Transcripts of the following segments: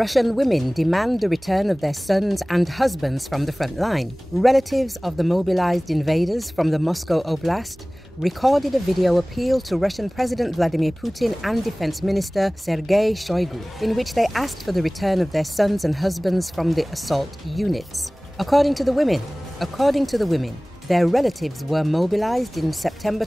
Russian women demand the return of their sons and husbands from the front line. Relatives of the mobilized invaders from the Moscow Oblast recorded a video appeal to Russian President Vladimir Putin and Defense Minister Sergei Shoigu, in which they asked for the return of their sons and husbands from the assault units. According to the women, according to the women, their relatives were mobilized in September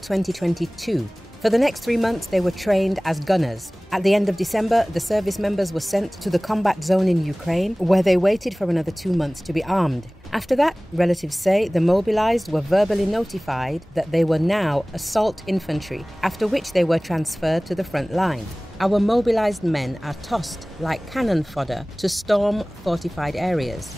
2022 for the next three months, they were trained as gunners. At the end of December, the service members were sent to the combat zone in Ukraine, where they waited for another two months to be armed. After that, relatives say the mobilized were verbally notified that they were now assault infantry, after which they were transferred to the front line. Our mobilized men are tossed like cannon fodder to storm fortified areas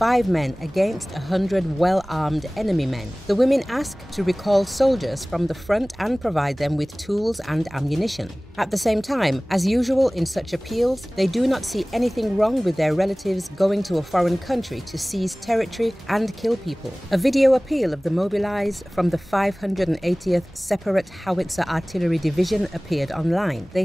five men against a hundred well armed enemy men. The women ask to recall soldiers from the front and provide them with tools and ammunition. At the same time, as usual in such appeals, they do not see anything wrong with their relatives going to a foreign country to seize territory and kill people. A video appeal of the mobilized from the 580th Separate Howitzer Artillery Division appeared online. They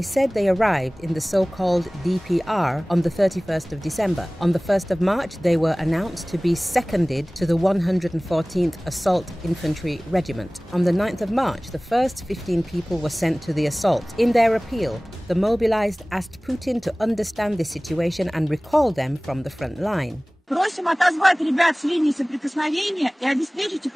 said they arrived in the so called DPR on the 31st of December. On the 1st of March, they were announced announced to be seconded to the 114th Assault Infantry Regiment. On the 9th of March, the first 15 people were sent to the assault. In their appeal, the mobilized asked Putin to understand the situation and recall them from the front line. Просим отозвать ребят с линии соприкосновения и обеспечить их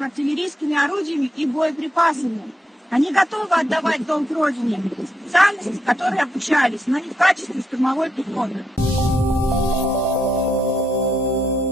артиллерийскими орудиями и боеприпасами. Они готовы отдавать долг Родине, специальности, которые обучались, но не в качестве штурмовой пехоты.